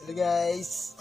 Hello guys!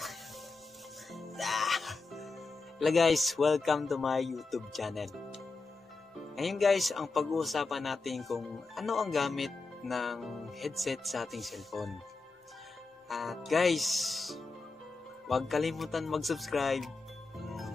Hello guys, welcome to my YouTube channel. Ngayon guys, ang pag-uusapan natin kung ano ang gamit ng headset sa ating cellphone. At guys, huwag kalimutan mag-subscribe.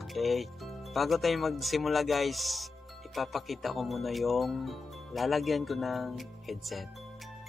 Okay? Bago tayo magsimula guys, ipapakita ko muna yung lalagyan ko ng headset.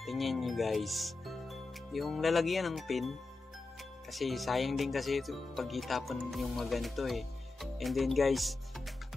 Tingnan nyo guys. Yung lalagyan ng pin, kasi sayang din kasi pag itapon yung mga ganito eh. And then guys,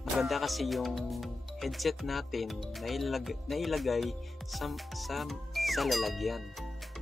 maganda kasi yung headset natin na ilagay, na ilagay sa, sa, sa lalagyan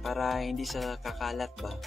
para hindi sa kakalat ba.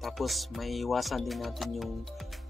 Tapos may iwasan din natin yung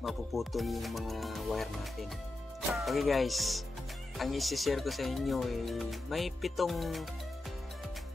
mapuputol yung mga wire natin. Okay guys, ang isi-share ko sa inyo ay eh, may pitong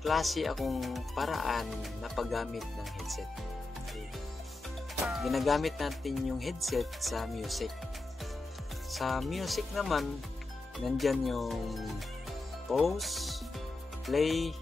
klase akong paraan na paggamit ng headset. Ginagamit natin yung headset sa music. Sa music naman, nandyan yung pause, play,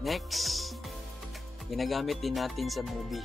next, ginagamit din natin sa movie.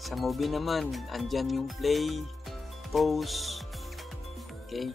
Sa movie naman, andyan yung play, pause, okay?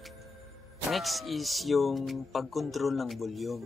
Next is yung pag-control ng volume.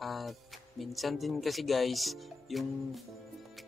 At minsan din kasi guys, yung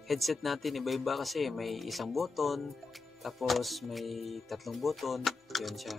headset natin iba-iba kasi. May isang button tapos may tatlong button yun siya.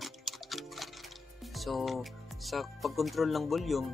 So sa pag-control ng volume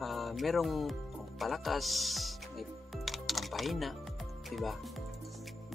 uh, merong palakas may pampahina diba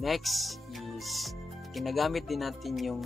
next is ginagamit din natin yung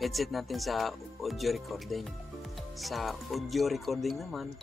headset natin sa audio recording. Sa audio recording naman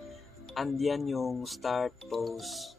andyan yung start pause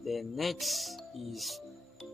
Then next is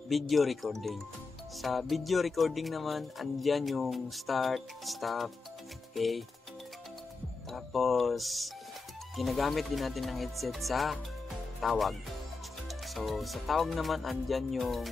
video recording. Sa video recording naman, andyan yung start, stop, okay? Tapos, ginagamit din natin ng headset sa tawag. So, sa tawag naman, andyan yung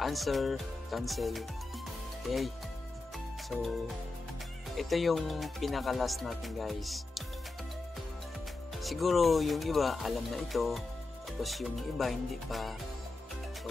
answer, cancel, okay? So, ito yung pinaka-last natin guys. Siguro yung iba alam na ito tapos yung iba hindi pa. So,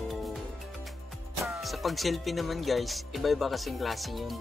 sa pag-selfie naman guys, iba-iba kasing klase yun.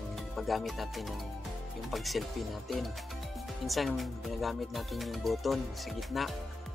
Yung paggamit natin ng yung pag-selfie natin. Minsan ginagamit natin yung button sa gitna.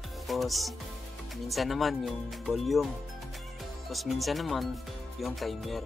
Tapos minsan naman yung volume. Tapos minsan naman yung timer.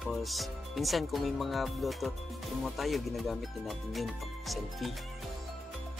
Tapos minsan kung may mga bluetooth remote tayo, ginagamit din natin yun pag selfie.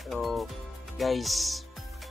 So, guys,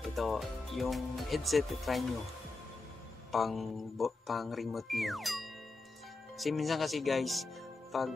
ito yung headset try nyo pang pang remote nyo kasi minsan kasi guys pag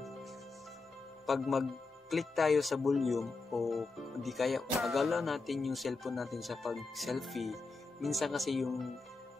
pag mag click tayo sa volume o hindi kaya kung agalaw natin yung cellphone natin sa pag selfie minsan kasi yung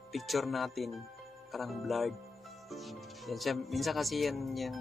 picture natin parang blurred yan siya, minsan kasi yan yung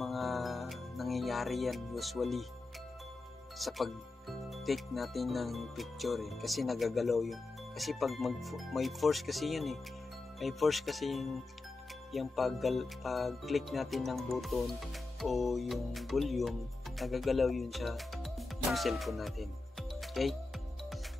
mga nangyayari yan usually sa pag take natin ng picture eh. Kasi nagagalaw yung kasi pag mag, may force kasi yun eh. May force kasi yung yung pag, pag click natin ng button o yung volume, nagagalaw yun sa yung cellphone natin. Okay?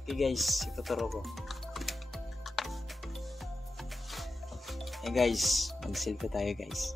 Okay guys, ituturo ko. Hey guys, mag-selfie tayo guys.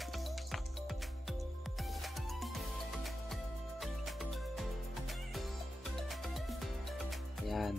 Yan.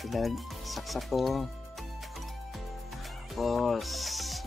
Sila saksak ko. Tapos,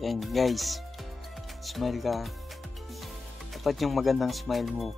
yan guys. Smile ka. Dapat yung magandang smile mo.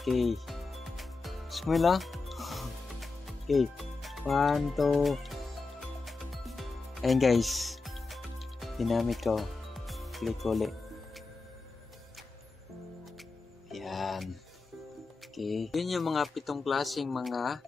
okay. Smile ah. okay. One, two. Ayan guys. Ginamit ko. Click ulit. Yan. Okay. Yun yung mga pitong klaseng mga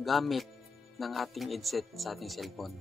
gamit ng ating headset sa ating cellphone.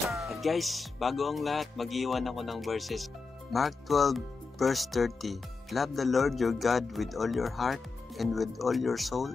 At guys, bago ang lahat, mag-iwan ako ng verses. Mark 12 verse 30. Love the Lord your God with all your heart and with all your soul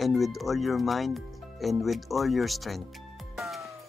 and with all your mind and with all your strength.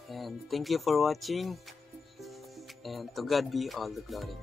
And thank you for watching and to God be all the glory.